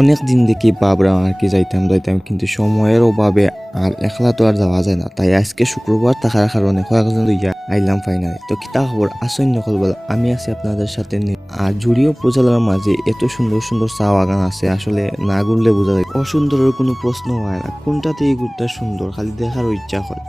অনেক দিন দেখি বাবরা আর কি যাইতাম যাইতাম, কিন্তু সময়ের অভাবে আর একলা তো আর যাওয়া যায় না। তাই আজকে শুক্রবার থাকার কারণে কয়েকজন লইয়া আইলাম ফাইনালে। তো কিতা খবর? আসেন নকল বল। আমি আছি আপনাদের সাথে আর জুড়িও উপজেলার মাঝে এত সুন্দর সুন্দর চা বাগান আছে, আসলে না ঘুরলে বোঝা যায়। অসুন্দরের কোনো প্রশ্ন হয় না। কোনটাতে এই ঘুরটা সুন্দর? খালি দেখারও ইচ্ছা করে।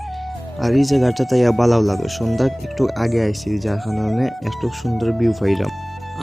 আর এই জায়গাটা তাই ভালো লাগে। সন্ধ্যার একটু আগে আইছি, যার কারণে একটু সুন্দর ভিউ পাইলাম।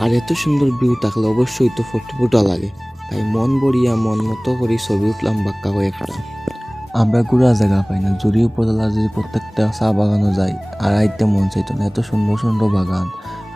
আর এত সুন্দর ভিউ থাকলে অবশ্যই তো ফটো লাগে। তাই মন বড়িয়া মন মতো করে ছবি উঠলাম বাক্কা হয়ে খারাপ আমরা ঘুরা জায়গা পাই না, জুড়ি উপজেলার যদি প্রত্যেকটা চা বাগানও যাই, আর আইতে মন চাইতো না, এত সুন্দর সুন্দর বাগান।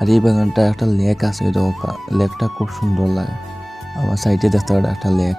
আর এই বাগানটা একটা লেক আছে দরকার লেকটা খুব সুন্দর লাগে। আমার সাইডে দেখতে পারে একটা লেক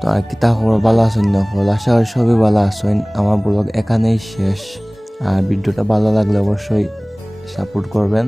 তো আর কি, তা হল ভালো আছেন না? হল আশা করি সবই ভালো আছেন। আমার ব্লগ এখানেই শেষ। আর ভিডিওটা ভালো লাগলে অবশ্যই সাপোর্ট করবেন।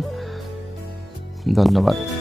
ধন্যবাদ।